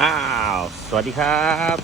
อ้าว สวัสดีครับ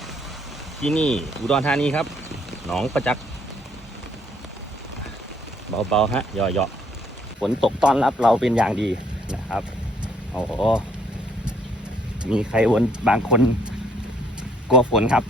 ที่นี่อุดรธานีครับ หนองประจักษ์เบาๆฮะย่อๆฝนตกต้อนรับเราเป็นอย่างดีนะครับโอ้โหมีใครวนบางคนกลัวฝนครับ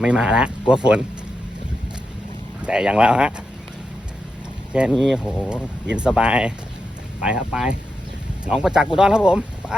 ไม่มาละกลัวฝน แต่อย่างแล้วฮะแค่นี้โหย็นสบาย ไปครับไปหนองประจักษ์อุดรครับผม ไป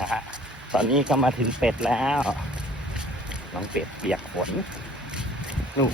นะฮะตอนนี้ก็มาถึงเป็ดแล้วน้องเป็ดเปียกฝนนู่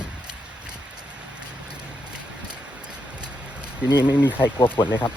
ที่นี่ไม่มีใครกลัวฝนเลยครับ